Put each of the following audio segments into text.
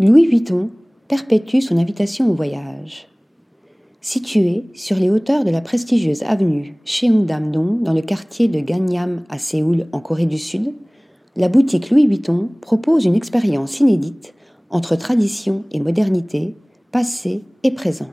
Louis Vuitton perpétue son invitation au voyage. Située sur les hauteurs de la prestigieuse avenue Cheongdam-dong dans le quartier de Gangnam à Séoul en Corée du Sud, la boutique Louis Vuitton propose une expérience inédite entre tradition et modernité, passé et présent.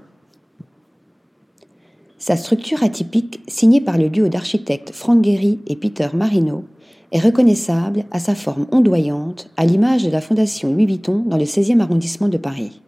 Sa structure atypique, signée par le duo d'architectes Frank Gehry et Peter Marino, est reconnaissable à sa forme ondoyante, à l'image de la Fondation Louis Vuitton dans le 16e arrondissement de Paris.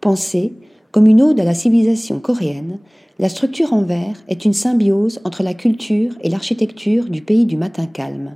Pensée comme une ode à la civilisation coréenne, la structure en verre est une symbiose entre la culture et l'architecture du pays du matin calme.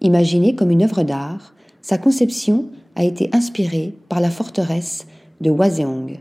Imaginée comme une œuvre d'art, sa conception a été inspirée par la forteresse de Hwaseong.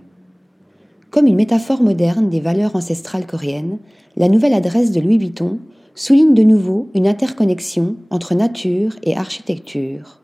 Comme une métaphore moderne des valeurs ancestrales coréennes, la nouvelle adresse de Louis Vuitton souligne de nouveau une interconnexion entre nature et architecture.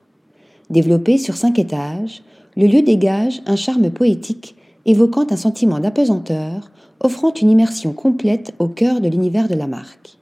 Développé sur cinq étages, le lieu dégage un charme poétique évoquant un sentiment d'apesanteur, offrant une immersion complète au cœur de l'univers de la marque.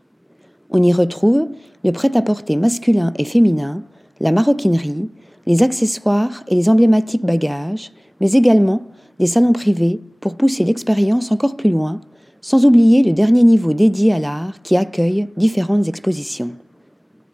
On y retrouve le prêt-à-porter masculin et féminin, la maroquinerie, les accessoires et les emblématiques bagages, mais également des salons privés pour pousser l'expérience encore plus loin, sans oublier le dernier niveau dédié à l'art qui accueille différentes expositions.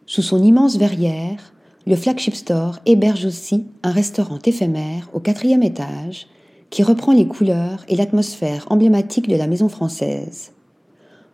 Sous son immense verrière, le flagship store héberge aussi un restaurant éphémère au quatrième étage qui reprend les couleurs et l'atmosphère emblématique de la maison française.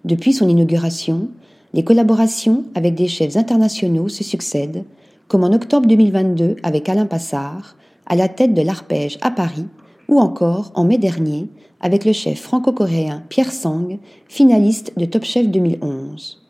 Depuis son inauguration, les collaborations avec des chefs internationaux se succèdent, comme en octobre 2022 avec Alain Passard, à la tête de l'Arpège à Paris, ou encore en mai dernier avec le chef franco-coréen Pierre Sang, finaliste de Top Chef 2011.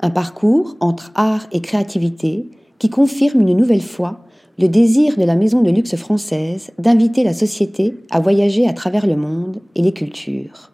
Un parcours entre art et créativité qui confirme une nouvelle fois le désir de la maison de luxe française d'inviter la société à voyager à travers le monde et les cultures.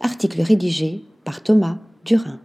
Article rédigé par Thomas Durin.